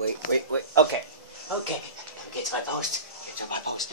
wait, wait, wait. Okay. Okay. Get to my post. Get to my post.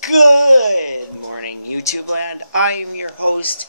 Good morning, YouTube land. I am your host,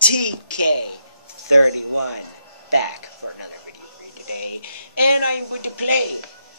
TK31, back for another video for you today. And I'm going to play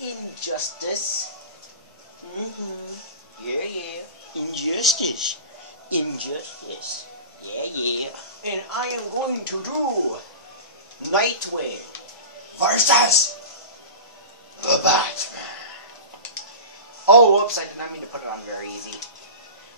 Injustice. Mm-hmm. Yeah, yeah. Injustice. Injustice. Yeah, yeah. And I am going to do Nightwing versus the Batman. Oh, whoops, I did not mean to put it on very easy.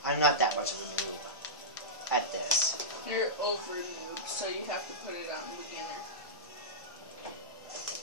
I'm not that much of a noob at this. You're over noob, so you have to put it on beginner.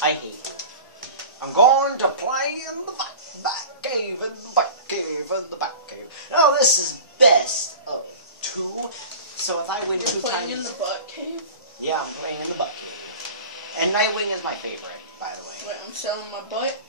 I hate it. I'm going to play in the back, Batcave, in the back cave, in the back cave. Now, this is best of two. So if I win You're two playing times... in the butt cave? Yeah, I'm playing in the butt cave. And Nightwing is my favorite, by the way. Wait, I'm selling my butt?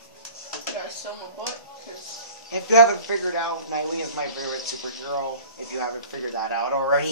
Gotta sell my butt? Cause If you haven't figured out, Nightwing is my favorite superhero. If you haven't figured that out already.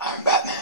I'm Batman.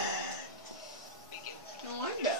no, I'm Batman.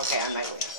Okay, I'm Nightwing.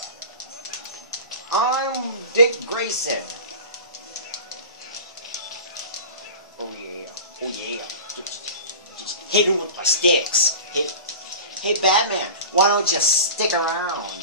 I'm Dick Grayson. Oh yeah. Oh yeah. Just, just hit him with my sticks. Hey Batman, why don't you stick around?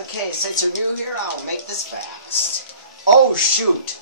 Okay, since you're new here, I'll make this fast. Oh shoot!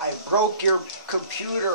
I broke your computer.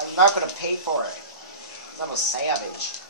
I'm not gonna pay for it. I'm a savage.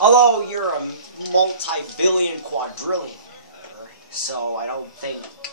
Although you're a multi-billion quadrillion, so I don't think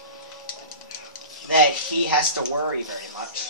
that he has to worry very much.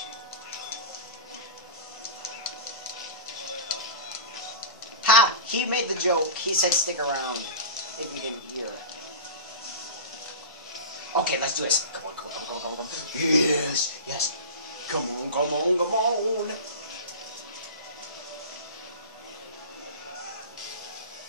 Ha! He made the joke. He said stick around if you didn't hear. It. Okay, let's do this. Come on, come on, come on, come on. Yes, yes. Come on, come on, come on.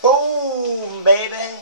Boom, baby.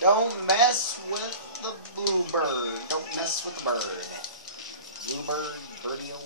Don't mess mess bird. Bluebird, birdio,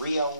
Rio.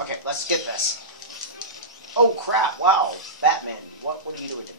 Okay, let's get this. Oh crap, wow. Batman, what, what are you doing to me?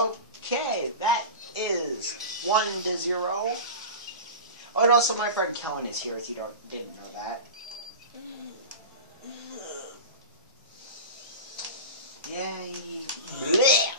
Okay, that is one to zero. Oh, and also my friend Kellen is here if you don't didn't know that. Yay. Blech.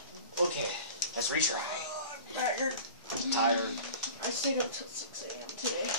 Okay, let's retry. Tired. I'm tired. I stayed up till 6 a.m. today.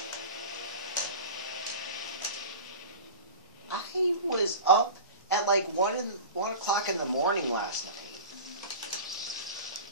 I was up at like one in one o'clock in the morning last night.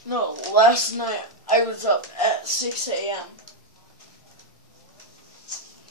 No, last night I was up at 6 a.m.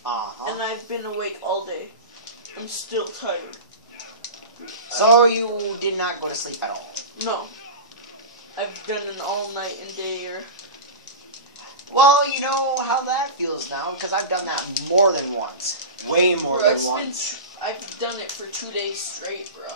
Uh-huh. and I've been awake all day. I'm still tired. So you did not go to sleep at all. No. I've done an all night and day or Well, you know how that feels now, because I've done that more than once. Way more Bro, than it's been once. I've done it for two days straight, bro.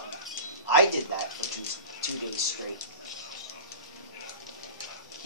I did that for two, two days straight.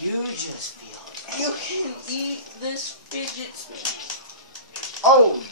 You just feel You can eat this fidget spinner. Oh,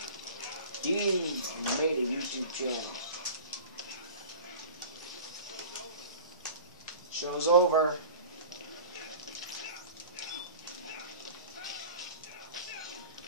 Dean made a YouTube channel. Show's over.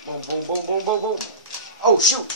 Boom, boom, boom, boom, boom, boom. Oh, shoot.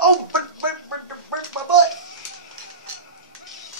Oh, but, but, but, but, my butt.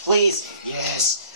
Please. Yes.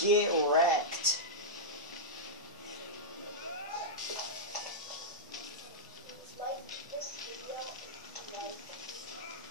Get wrecked.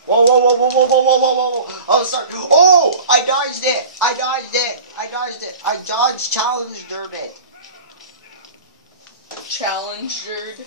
Whoa, whoa, whoa, whoa, whoa, whoa, whoa, whoa, whoa. Oh, sorry. Oh, I dodged it. I dodged it. I dodged it. I dodged challenged it. Challengered.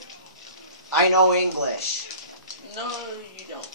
I know English. No, you don't.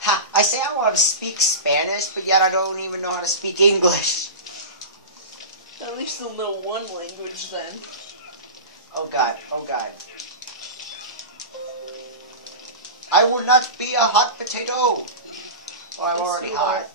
Ha, I say I want to speak Spanish, but yet I don't even know how to speak English. At least they'll know one language then. Oh god, oh god. I will not be a hot potato. Oh, I'm Yes, already hot.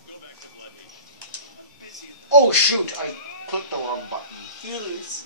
Oh shoot! I clicked the wrong button. You lose.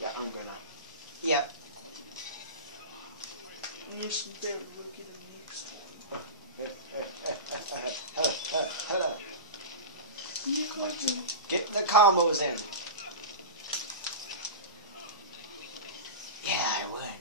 Yeah, I'm gonna. Yep. Better look at the next one. You got to Get the combos in. Yeah, I win.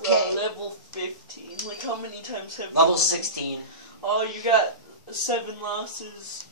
Okay. level 15. Like, how many times have you Level 16. Oh, you got seven losses.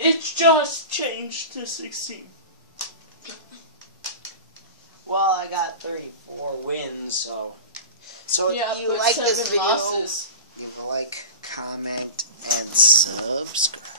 It's just changed to 16. Well, I got 34 wins, so. So yeah, if you like this video, losses. give a like, comment, and subscribe.